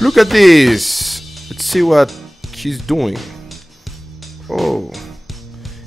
Look at this. Let's see what she's doing. Oh,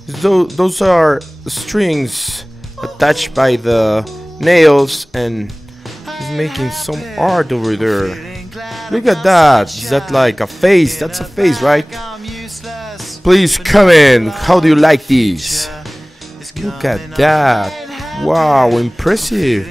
those those are strings attached by the nails, and he's making some art over there. Look at that. Is that like a face? That's a face, right? Please come in. How do you like this? Look at that. Wow, impressive.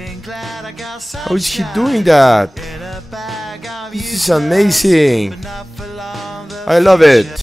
How is he doing that? This is amazing. I love it.